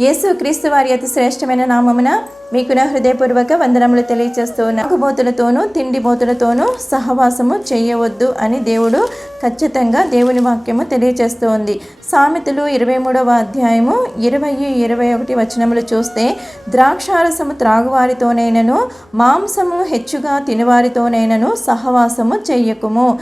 యేసు క్రీస్తు వారి అతి శ్రేష్టమైన నామమున మీకు నా హృదయపూర్వక వందనములు తెలియచేస్తూ నాకుబోతులతోనూ తిండిబోతులతోనూ సహవాసము చేయవద్దు అని దేవుడు ఖచ్చితంగా దేవుని వాక్యము తెలియచేస్తూ ఉంది. సామెతలు ఇరవై మూడవ అధ్యాయము ఇరవై ఇరవై ఒకటి వచనములు చూస్తే ద్రాక్షారసము త్రాగువారితోనైనను మాంసము హెచ్చుగా తినవారితోనైనను సహవాసము చెయ్యకుము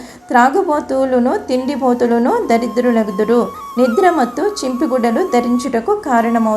త్రాగుబోతులను తిండిబోతులను దరిద్రులగుదురు. నిద్రమత్తు చింపిగుడ్డలు ధరించుటకు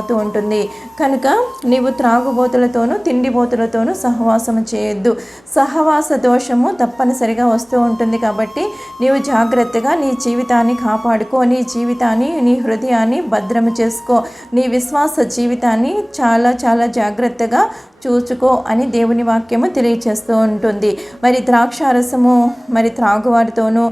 మారుతూ ఉంటుంది. కనుక నీవు త్రాగుబోతులతోనూ తిండిబోతులతోనూ సహవాసము చేయొద్దు. సహవాస దోషము తప్పనిసరిగా వస్తూ ఉంటుంది కాబట్టి నీవు జాగ్రత్తగా నీ జీవితాన్ని కాపాడుకో. నీ జీవితాన్ని నీ హృదయాన్ని భద్రము చేసుకో. నీ విశ్వాస జీవితాన్ని చాలా చాలా జాగ్రత్తగా చూచుకో అని దేవుని వాక్యము తెలియచేస్తూ ఉంటుంది. మరి ద్రాక్షారసము మరి త్రాగువారితోనూ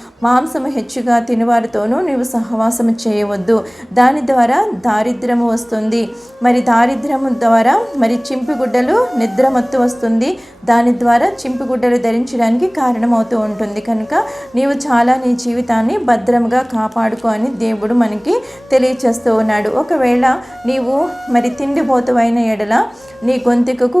మాంసము హెచ్చుగా తినువారితోనూ నీవు సహవాసము చేయవద్దు. దాని ద్వారా దారిద్ర్యము వస్తుంది. మరి దారిద్ర్యము ద్వారా మరి చింపిగుడ్డలు నిద్రమత్తు వస్తుంది. దాని ద్వారా చింపిగుడ్డలు ధరించడానికి కారణమవుతూ ఉంటుంది. కనుక నీవు చాలా నీ జీవితాన్ని భద్రంగా కాపాడుకో అని దేవుడు మనకి తెలియచేస్తూ ఉన్నాడు. ఒకవేళ నీవు మరి తిండిపోతువైన ఎడల నీ గొంతుకు గొంతుకకు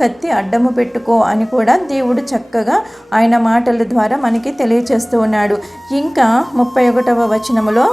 కత్తి అడ్డము పెట్టుకో అని కూడా దేవుడు చక్కగా ఆయన మాటల ద్వారా మనకి తెలియచేస్తూ ఉన్నాడు. ఇంకా ముప్పై ఒకటవ వచనములో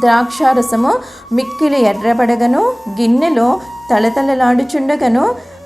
ద్రాక్షారసము మిక్కిలి ఎర్రబడగను గిన్నెలో తలతలలాడుచుండగను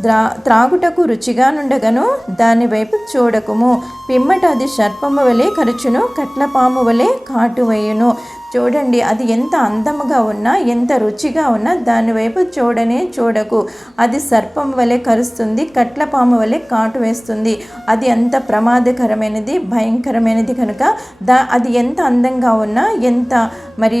ద్రా త్రాగుటకు రుచిగా నుండగను దాని వైపు చూడకుము. పిమ్మట అది సర్పము వలె ఖర్చును కట్లపాము వలె కాటువేయును చూడండి అది ఎంత అందముగా ఉన్నా ఎంత రుచిగా ఉన్నా దానివైపు చూడనే చూడకు. అది సర్పం వలె కరుస్తుంది కట్లపాము వలె కాటు వేస్తుంది. అది ఎంత ప్రమాదకరమైనది భయంకరమైనది కనుక దా అది ఎంత అందంగా ఉన్నా ఎంత మరి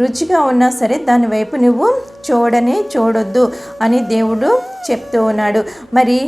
రుచిగా ఉన్నా సరే దాని వైపు నువ్వు చూడనే చూడొద్దు అని దేవుడు చెప్తూ ఉన్నాడు. మరి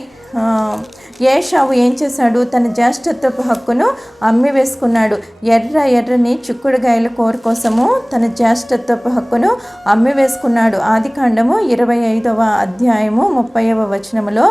ఏషావు ఏం చేశాడు? తన జ్యేష్ఠత్వపు హక్కును అమ్మి వేసుకున్నాడు ఎర్ర ఎర్రని చిక్కుడుగాయల కోరు కోసము తన జ్యేష్ఠత్వపు హక్కును అమ్మి వేసుకున్నాడు ఆది కాండము ఇరవై ఐదవ అధ్యాయము ముప్పైవ వచనములో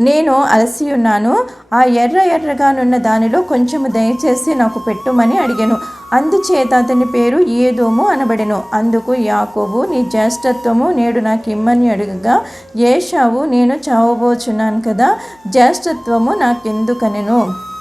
నేను అలసి ఉన్నాను. ఆ ఎర్ర ఎర్రగానున్న దానిలో కొంచెము దయచేసి నాకు పెట్టుమని అడిగాను. అందుచేత అతని పేరు ఏదోము అనబడెను. అందుకు యాకోబు నీ జ్యేష్ఠత్వము నేడు నాకు ఇమ్మని అడుగగా ఏషావు నేను చావబోచున్నాను కదా జ్యేష్ఠత్వము నాకెందుకనెను?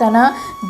తన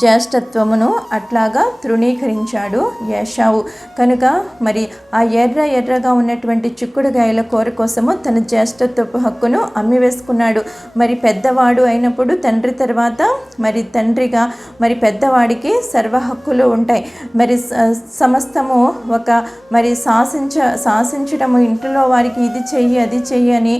జ్యేష్ఠత్వమును అట్లాగా తృణీకరించాడు యశావు కనుక మరి ఆ ఎర్ర ఎర్రగా ఉన్నటువంటి చిక్కుడుగాయల కూర కోసము తన జ్యేష్ఠత్వపు హక్కును అమ్మి వేసుకున్నాడు మరి పెద్దవాడు అయినప్పుడు తండ్రి తర్వాత మరి తండ్రిగా మరి పెద్దవాడికి సర్వ హక్కులు ఉంటాయి. మరి స- సమస్తము ఒక మరి శాసించ శాసించడము ఇంట్లో వారికి ఇది చెయ్యి అది చెయ్యి అని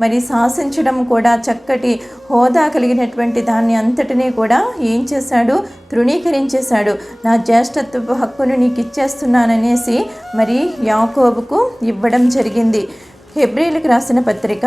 మరి శాసించడం కూడా చక్కటి హోదా కలిగినటువంటి దాన్ని అంతటినీ కూడా ఏం చేశాడు తృణీకరించేశాడు. నా జ్యేష్ఠత్వపు హక్కును నీకు ఇచ్చేస్తున్నాననేసి మరి యాకోబుకు ఇవ్వడం జరిగింది. హెబ్రిలకు రాసిన పత్రిక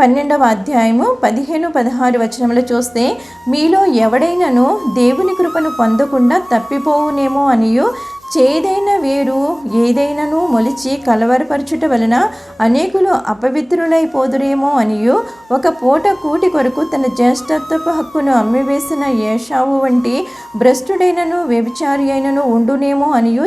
పన్నెండవ అధ్యాయము పదిహేను పదహారు వచనంలో చూస్తే మీలో ఎవడైనను దేవుని కృపను పొందకుండా తప్పిపోవునేమో అనియు చేదైన వేరు ఏదైనను మొలిచి కలవరపరచుట వలన అనేకులు అపవిత్రులైపోదురేమో అనియు. ఒక పూట కూటి కొరకు తన జ్యేష్ఠత్వపు హక్కును అమ్మివేసిన ఏషావు వంటి భ్రష్టుడైనను వ్యభిచారి అయినను ఉండునేమో అనియు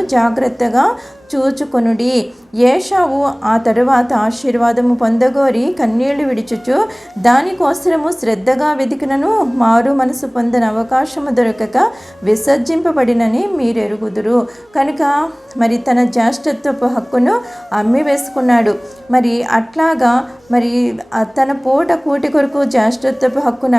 జాగ్రత్తగా చూచుకొనుడి. ఏషావు ఆ తరువాత ఆశీర్వాదము పొందగోరి కన్నీళ్ళు విడిచుచు దానికోసరము శ్రద్ధగా వెతికినను మారు మనసు పొందని అవకాశము దొరకక విసర్జింపబడినని మీరెరుగుదురు. కనుక మరి తన జ్యేష్ఠత్వపు హక్కును అమ్మి వేసుకున్నాడు మరి అట్లాగా మరి తన పూట కూటి కొరకు జ్యేష్ఠత్వపు హక్కును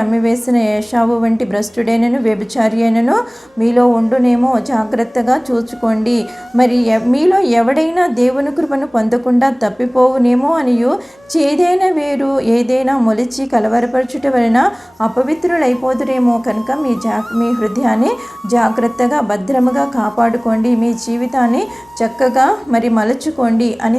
అమ్మివేసిన ఏషావు వంటి భ్రష్టుడైనను వ్యభిచారి అయినను మీలో ఉండునేమో జాగ్రత్తగా చూచుకోండి. మరి ఎ- మీలో ఎవడైనా దేవుని కృపను పొందకుండా తప్పిపోవునేమో అనియు. చేదైన వేరు? ఏదైనా మొలిచి కలవరపరచుట వలన అపవిత్రులైపోదురేమో కనుక మీ జా మీ హృదయాన్ని జాగ్రత్తగా భద్రముగా కాపాడుకోండి. మీ జీవితాన్ని చక్కగా మరి మలుచుకోండి అని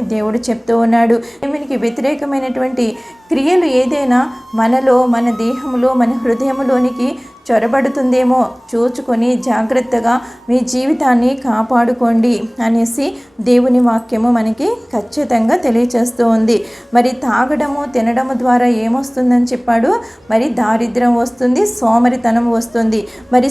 దేవుడు చెప్తూ ఉన్నాడు. దేవునికి వ్యతిరేకమైనటువంటి క్రియలు ఏదైనా? మనలో మన దేహంలో మన హృదయంలోనికి చొరబడుతుందేమో చూచుకొని జాగ్రత్తగా మీ జీవితాన్ని కాపాడుకోండి అనేసి దేవుని వాక్యము మనకి ఖచ్చితంగా తెలియచేస్తూ ఉంది. మరి తాగడము తినడము ద్వారా ఏమొస్తుందని చెప్పాడు? మరి దారిద్ర్యం వస్తుంది సోమరితనం వస్తుంది. మరి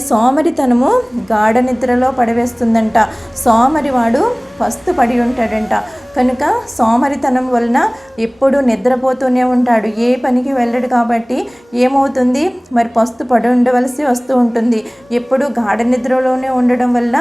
సోమరితనము గాఢ నిద్రలో పడవేస్తుందంట. సోమరివాడు పస్తు పడి ఉంటాడంట. కనుక సోమరితనం వలన ఎప్పుడు నిద్రపోతూనే ఉంటాడు. ఏ పనికి వెళ్ళడు కాబట్టి ఏమవుతుంది? మరి పస్తు పడి ఉండవలసి వస్తూ ఉంటుంది. ఎప్పుడు గాఢ నిద్రలోనే ఉండడం వల్ల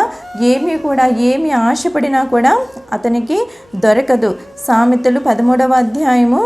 ఏమీ కూడా ఏమి ఆశపడినా కూడా అతనికి దొరకదు. సామెతలు పదమూడవ అధ్యాయము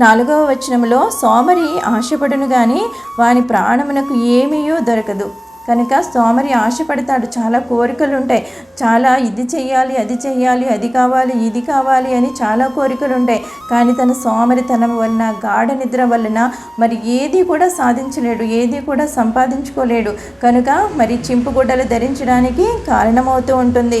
నాలుగవ వచనంలో సోమరి ఆశపడును గాని వాని ప్రాణమునకు ఏమీయో దొరకదు. కనుక సోమరి ఆశపడతాడు. చాలా కోరికలు ఉంటాయి చాలా ఇది చేయాలి అది చెయ్యాలి అది కావాలి ఇది కావాలి అని చాలా కోరికలు ఉంటాయి కానీ తన సోమరితనం వలన గాఢ నిద్ర వలన మరి ఏది కూడా సాధించలేడు ఏది కూడా సంపాదించుకోలేడు. కనుక మరి చింపుగుడ్డలు ధరించడానికి కారణమవుతూ ఉంటుంది.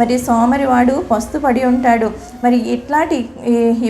మరి సోమరి వాడు పస్తు పడి ఉంటాడు. మరి ఇట్లాంటి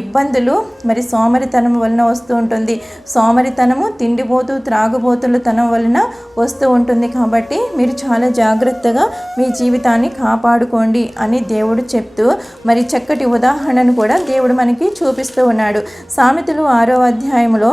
ఇబ్బందులు మరి సోమరితనం వలన వస్తూ ఉంటుంది. సోమరితనము తిండిపోతూ త్రాగుబోతుల తనం వలన వస్తూ ఉంటుంది. కాబట్టి మీరు చాలా జాగ్రత్తగా మీ జీవితాన్ని కాపాడుకోండి అని దేవుడు చెప్తూ మరి చక్కటి ఉదాహరణను కూడా దేవుడు మనకి చూపిస్తూ ఉన్నాడు. సామెతలు ఆరో అధ్యాయంలో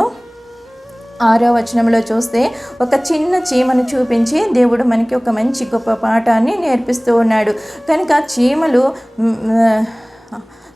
ఆరో వచనంలో చూస్తే ఒక చిన్న చీమను చూపించి దేవుడు మనకి ఒక మంచి గొప్ప పాఠాన్ని నేర్పిస్తూ ఉన్నాడు. కనుక చీమలు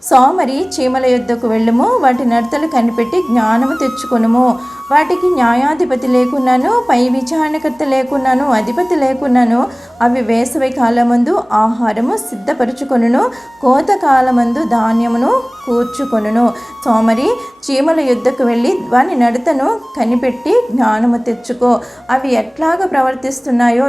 సోమరి చీమల యుద్ధకు వెళ్ళము వాటి నడతలు కనిపెట్టి జ్ఞానము తెచ్చుకొనుము. వాటికి న్యాయాధిపతి లేకున్నాను పై విచారణకర్త లేకున్నాను అధిపతి లేకున్నాను. అవి వేసవి కాలమందు ఆహారము సిద్ధపరుచుకొనును కోత కాలమందు ధాన్యమును కూర్చుకొనును. సోమరి చీమల యుద్ధకు వెళ్ళి వాని నడతను కనిపెట్టి జ్ఞానము తెచ్చుకో. అవి ఎట్లాగ ప్రవర్తిస్తున్నాయో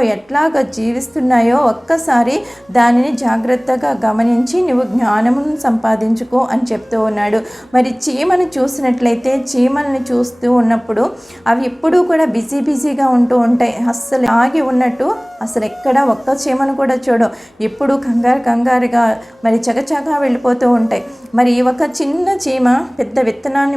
ఎట్లాగ జీవిస్తున్నాయో ఒక్కసారి దానిని జాగ్రత్తగా గమనించి నువ్వు జ్ఞానమును సంపాదించుకో అని చెప్తూ ఉన్నాడు. మరి చీమను చూసినట్లయితే చీమల్ని చూస్తూ ఉన్నప్పుడు అవి ఎప్పుడూ కూడా బిజీ బిజీగా ఉంటూ ఉంటాయి. అస్సలు ఆగి ఉన్నట్టు అసలు ఎక్కడ ఒక్క చీమను కూడా చూడు ఎప్పుడు కంగారు కంగారుగా మరి చకచకా వెళ్ళిపోతూ ఉంటాయి. మరి ఈ ఒక చిన్న చీమ పెద్ద విత్తనాన్ని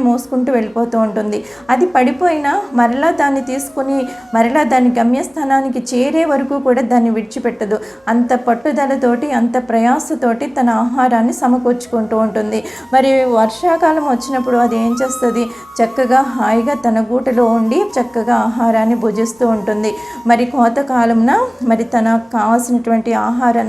మోసుకుంటూ వెళ్ళిపోతూ ఉంటుంది. అది పడిపోయినా మరలా దాన్ని తీసుకుని మరలా దాని గమ్యస్థానానికి చేరే వరకు కూడా దాన్ని విడిచిపెట్టదు. అంత పట్టుదలతోటి అంత ప్రయాసతోటి తన ఆహారాన్ని సమకూర్చుకుంటూ ఉంటుంది. మరి వర్షాకాలం వచ్చినప్పుడు అది ఏం చేస్తుంది? చక్కగా హాయిగా తన గూటలో ఉండి చక్కగా ఆహారాన్ని భుజిస్తూ ఉంటుంది. మరి కోత కాలంన మరి తనకు కావాల్సినటువంటి ఆహారం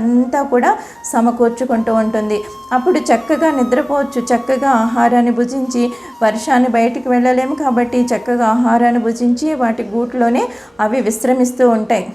అంతా కూడా సమకూర్చుకుంటూ ఉంటుంది. అప్పుడు చక్కగా నిద్రపోవచ్చు. చక్కగా ఆహారాన్ని భుజించి వర్షాన్ని బయటికి వెళ్ళలేము కాబట్టి చక్కగా ఆహారాన్ని భుజించి వాటి గూట్లోనే అవి విశ్రమిస్తూ ఉంటాయి.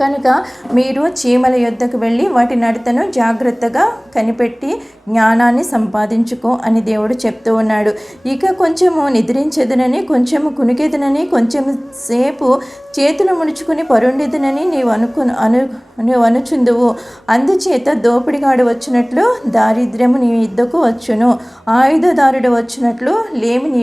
కనుక మీరు చీమల యొద్దకు వెళ్ళి వాటి నడతను జాగ్రత్తగా కనిపెట్టి జ్ఞానాన్ని సంపాదించుకో అని దేవుడు చెప్తూ ఉన్నాడు. ఇక కొంచెము నిద్రించెదనని కొంచెము కునికెదనని కొంచెం సేపు చేతులు ముడుచుకుని పరుండెదనని నీవు అనుకు అను నువ్వు అనుచుందువు. అందుచేత దోపిడిగాడు వచ్చినట్లు దారిద్ర్యము నీ యుద్ధకు వచ్చును. ఆయుధదారుడు వచ్చినట్లు లేమి నీ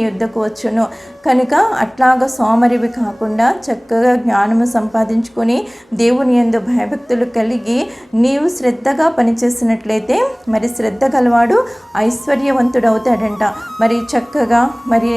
యుద్ధకు వచ్చును. కనుక అట్లాగా సోమరివి కాకుండా చక్కగా జ్ఞానము సంపాదించుకొని దేవుని ఎందు భయభక్తులు కలిగి నీవు శ్రద్ధగా పనిచేసినట్లయితే మరి శ్రద్ధ గలవాడు ఐశ్వర్యవంతుడు అవుతాడంట మరి చక్కగా మరి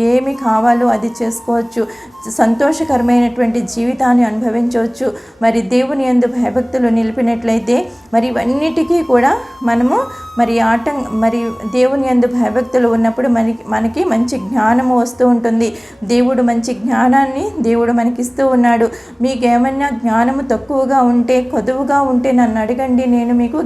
ఏమి కావాలో అది చేసుకోవచ్చు. సంతోషకరమైనటువంటి జీవితాన్ని అనుభవించవచ్చు. మరి దేవుని ఎందు భయభక్తులు నిలిపినట్లయితే మరి ఇవన్నిటికీ కూడా మనము మరి ఆటం మరి దేవుని యందు భయభక్తులు ఉన్నప్పుడు మనకి మనకి మంచి జ్ఞానము వస్తూ ఉంటుంది. దేవుడు మంచి జ్ఞానాన్ని దేవుడు మనకిస్తూ ఉన్నాడు. మీకు ఏమన్నా జ్ఞానము తక్కువగా ఉంటే కొదువుగా ఉంటే నన్ను అడగండి నేను మీకు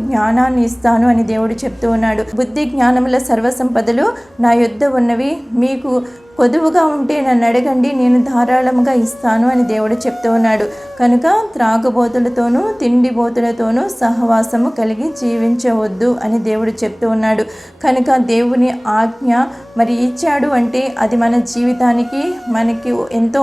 జ్ఞానాన్ని ఇస్తాను అని దేవుడు చెప్తూ ఉన్నాడు. బుద్ధి జ్ఞానముల సర్వసంపదలు నా యొద్ద ఉన్నవి. మీకు పొదువుగా ఉంటే నన్ను అడగండి నేను ధారాళంగా ఇస్తాను అని దేవుడు చెప్తూ ఉన్నాడు. కనుక త్రాగుబోతులతోనూ తిండిబోతులతోనూ సహవాసము కలిగి జీవించవద్దు అని దేవుడు చెప్తూ ఉన్నాడు. కనుక దేవుని ఆజ్ఞ మరి ఇచ్చాడు అంటే అది మన జీవితానికి మనకి ఎంతో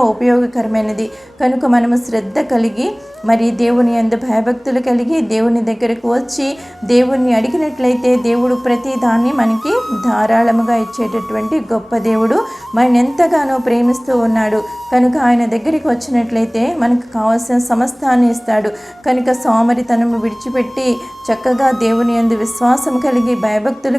ఉపయోగకరమైనది. కనుక మనము శ్రద్ధ కలిగి మరి దేవుని అందు భయభక్తులు కలిగి దేవుని దగ్గరకు వచ్చి దేవుణ్ణి అడిగినట్లయితే దేవుడు ప్రతి దాన్ని మనకి ధారాళముగా ఇచ్చేటటువంటి గొప్ప దేవుడు. మనని ఎంతగానో ప్రేమిస్తూ ఉన్నాడు. కనుక ఆయన దగ్గరికి వచ్చినట్లయితే మనకు కావాల్సిన సమస్తాన్ని ఇస్తాడు. కనుక సోమరితనము విడిచిపెట్టి చక్కగా దేవుని యందు విశ్వాసం కలిగి భయభక్తులు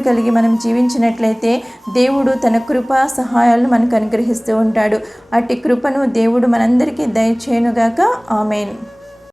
కలిగి మనం జీవించినట్లయితే దేవుడు తన కృపా సహాయాలను మనకు అనుగ్రహిస్తూ ఉంటాడు. అట్టి కృపను దేవుడు మనందరికీ దయచేయనుగాక. ఆమెన్.